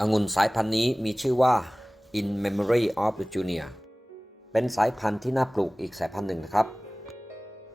องุ่นสายพันธุ์นี้มีชื่อว่า In Memory of the Junior เป็นสายพันธุ์ที่น่าปลูกอีกสายพันธุ์หนึ่งนะครับ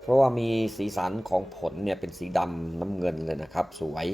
เพราะว่ามีสีสันของผลเนี่ยเป็นสีดำน้ำเงินเลยนะครับ สวย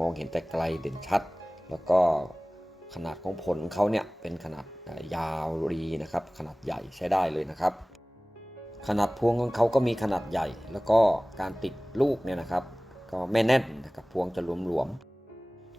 มองเห็นแต่ไกลเด่นชัด แล้วก็ขนาดของผลของเขาเนี่ยเป็นขนาดยาวรีนะครับ ขนาดใหญ่ใช้ได้เลยนะครับ ขนาดพวงของเขาก็มีขนาดใหญ่ แล้วก็การติดลูกเนี่ยนะครับ ก็ไม่แน่นนะครับพวงจะหลวมๆ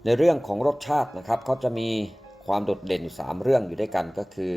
ในเรื่องของรสชาตินะครับเขาจะมีความโดดเด่นอยู่ 3 เรื่องอยู่ด้วยกันก็คือ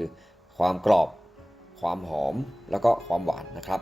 ความกรอบ ความหอมแล้วก็ความหวานนะครับ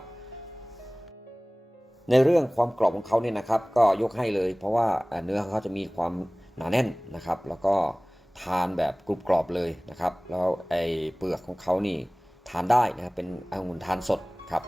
ในเรื่องความกรอบของเขาเนี่ยนะครับก็ยกให้เลย เพราะว่าเนื้อของเขาจะมีความหนาแน่นนะครับ แล้วก็ทานแบบกรุบกรอบเลยนะครับ แล้วไอ้เปลือกของเขานี่ทานได้นะครับเป็นองุ่นทานสดครับ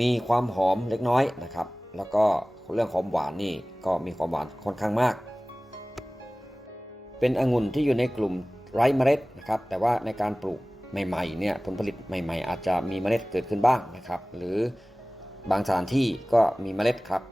มีความหอมเล็กน้อยนะครับ แล้วก็เรื่องความหวานนี่ก็มีความหวานค่อนข้างมาก เป็นองุ่นที่อยู่ในกลุ่มไร้เมล็ดนะครับ แต่ว่าในการปลูกใหม่ๆเนี่ยผลผลิตใหม่ๆ อาจจะมีเมล็ดเกิดขึ้นบ้างนะครับ หรือบางสถานที่ก็มีเมล็ดครับ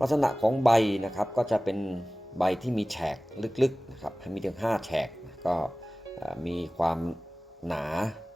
ลักษณะของใบนะครับก็จะเป็นใบที่มีแฉกลึกๆนะครับมีถึง5แฉกก็มีความหนา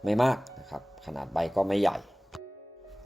ไม่มากนะครับ ขนาดใบก็ไม่ใหญ่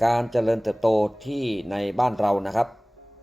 การเจริญเติบโตที่ในบ้านเรานะครับ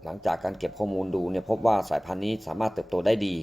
หลังจากการเก็บข้อมูลดูเนี่ยพบว่าสายพันธุ์นี้สามารถเติบโตได้ดี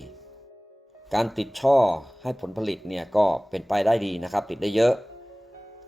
การติดช่อให้ผลผลิตเนี่ยก็เป็นไปได้ดีนะครับ ติดได้เยอะ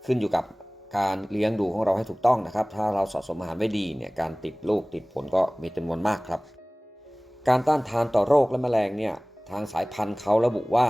ขึ้นอยู่กับการเลี้ยงดูของเราให้ถูกต้องนะครับ ถ้าเราสะสมอาหารไว้ดีเนี่ยการติดลูกติดผลก็มีจำนวนมากครับ การต้านทานต่อโรคและแมลงเนี่ยทางสายพันธุ์เขาระบุว่า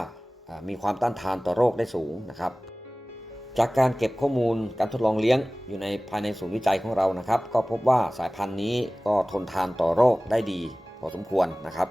อ่ามีความต้านทานต่อโรคได้สูงนะครับ จากการเก็บข้อมูลการทดลองเลี้ยงอยู่ในภายในศูนย์วิจัยของเรานะครับ ก็พบว่าสายพันธุ์นี้ก็ทนทานต่อโรคได้ดีพอสมควรนะครับ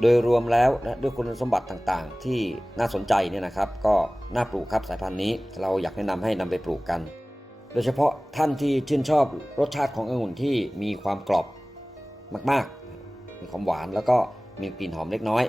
โดยรวมแล้วนะด้วยคุณสมบัติต่างๆ ที่น่าสนใจเนี่ยนะครับ ก็น่าปลูกครับสายพันธุ์นี้ เราอยากแนะนำให้นำไปปลูกกัน โดยเฉพาะท่านที่ชื่นชอบรสชาติขององุ่นที่มีความกรอบมากๆ มีความหวานแล้วก็มีกลิ่นหอมเล็กน้อย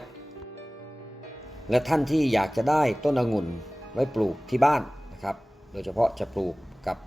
และท่านที่อยากจะได้ต้นองุ่นไว้ปลูกที่บ้าน นะครับ โดยเฉพาะจะปลูกกับ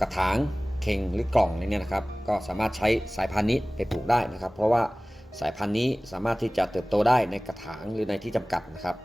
กระถางเข่งหรือกล่องเนี่ยนะครับ ก็สามารถใช้สายพันธุ์นี้ไปปลูกได้นะครับ เพราะว่าสายพันธุ์นี้สามารถที่จะเติบโตได้ในกระถางหรือในที่จำกัดนะครับ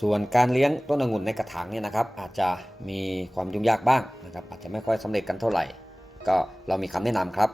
ส่วนการเลี้ยงต้นองุ่นในกระถางเนี่ยนะครับ อาจจะมีความยุ่งยากบ้างนะครับ อาจจะไม่ค่อยสำเร็จกันเท่าไหร่ ก็เรามีคำแนะนำครับ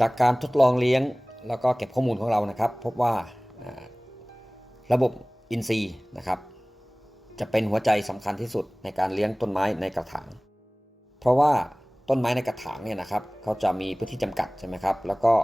จากการทดลองเลี้ยงแล้วก็เก็บข้อมูลของเรานะครับ พบว่าอ่าระบบอินทรีย์นะครับ จะเป็นหัวใจสำคัญที่สุดในการเลี้ยงต้นไม้ในกระถาง เพราะว่าต้นไม้ในกระถางเนี่ยนะครับเขาจะมีพื้นที่จำกัดใช่ไหมครับ แล้วก็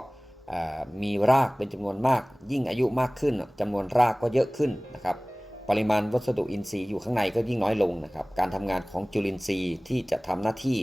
มีรากเป็นจำนวนมาก ยิ่งอายุมากขึ้นจำนวนรากก็เยอะขึ้นนะครับ ปริมาณวัสดุอินทรีย์อยู่ข้างในก็ยิ่งน้อยลงนะครับ การทำงานของจุลินทรีย์ที่จะทำหน้าที่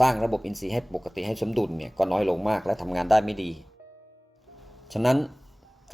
สร้างระบบอินทรีย์ให้ปกติให้สมดุลเนี่ยก็น้อยลงมากและทำงานได้ไม่ดี ฉะนั้น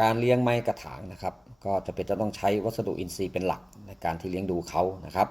การเลี้ยงไม้กระถางนะครับ ก็จะเป็นจะต้องใช้วัสดุอินทรีย์เป็นหลักในการที่เลี้ยงดูเขานะครับ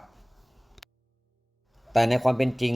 แต่ในความเป็นจริง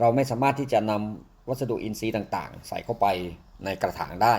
เราไม่สามารถที่จะนำวัสดุอินทรีย์ต่างๆ ใส่เข้าไปในกระถางได้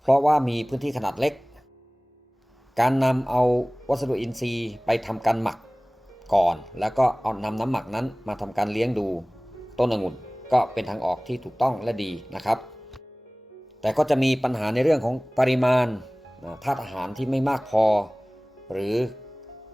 เพราะว่ามีพื้นที่ขนาดเล็ก การนำเอาวัสดุอินทรีย์ไปทำการหมักก่อน แล้วก็เอานำน้ำหมักนั้นมาทำการเลี้ยงดูต้นองุ่นก็เป็นทางออกที่ถูกต้องและดีนะครับ แต่ก็จะมีปัญหาในเรื่องของปริมาณธาตุอาหารที่ไม่มากพอ หรือ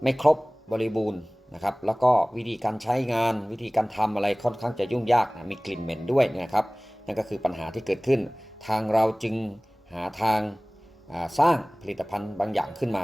ไม่ครบบริบูรณ์นะครับ แล้วก็วิธีการใช้งานวิธีการทำอะไรค่อนข้างจะยุ่งยากนะมีกลิ่นเหม็นด้วยนะครับ นั่นก็คือปัญหาที่เกิดขึ้น ทางเราจึงหาทางสร้างผลิตภัณฑ์บางอย่างขึ้นมา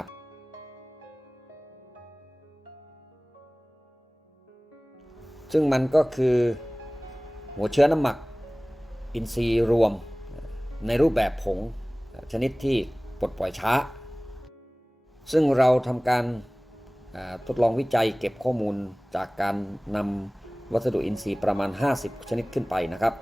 ซึ่งมันก็คือหัวเชื้อน้ำหมักอินทรีย์รวม ในรูปแบบผงชนิดที่ปลดปล่อยช้า ซึ่งเราทำการทดลองวิจัยเก็บข้อมูลจากการนำวัสดุอินทรีย์ประมาณ 50 ชนิดขึ้นไปนะครับ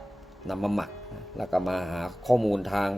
นำมาหมักแล้วก็มาหาข้อมูลทาง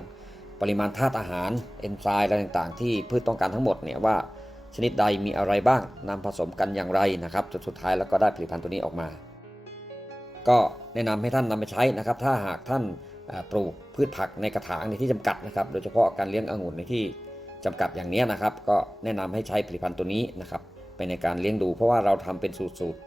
ปริมาณธาตุอาหารเอนไซม์อะไรต่างๆ ที่พืชต้องการทั้งหมดเนี่ยว่าชนิดใดมีอะไรบ้างนำผสมกันอย่างไรนะครับจนสุดท้ายแล้วก็ได้ผลิตภัณฑ์ตัวนี้ออกมา ก็แนะนำให้ท่านนำไปใช้นะครับ ถ้าหากท่าน ปลูกพืชผักในกระถางในที่จำกัดนะครับ โดยเฉพาะการเลี้ยงองุ่นในที่จำกัดอย่างนี้นะครับ ก็แนะนำให้ใช้ผลิตภัณฑ์ตัวนี้นะครับไปในการเลี้ยงดูเพราะว่าเราทำเป็นสูตรสูตร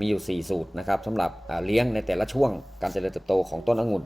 มีอยู่ 4 สูตรนะครับสำหรับเลี้ยงในแต่ละช่วงการเจริญเติบโตของต้นองุ่น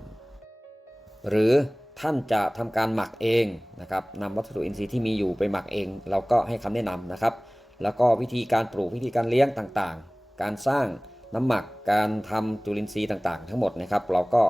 หรือท่านจะทำการหมักเองนะครับนำวัสดุอินทรีย์ที่มีอยู่ไปหมักเอง เราก็ให้คำแนะนำนะครับ แล้วก็วิธีการปลูกวิธีการเลี้ยงต่างๆ การสร้างน้ำหมักการทำจุลินทรีย์ต่างๆ ทั้งหมดนะครับ เราก็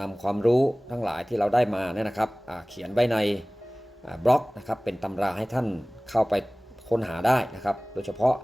นำความรู้ทั้งหลายที่เราได้มาเนี่ยนะครับเขียนไว้ในบล็อกนะครับเป็นตำราให้ท่านเข้าไปค้นหาได้นะครับ โดยเฉพาะ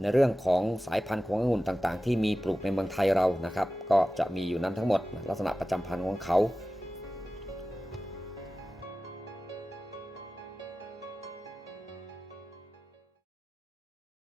ในเรื่องของสายพันธุ์ขององุ่นต่างๆ ที่มีปลูกในเมืองไทยเรานะครับ ก็จะมีอยู่นั้นทั้งหมดลักษณะประจำพันธุ์ของเขา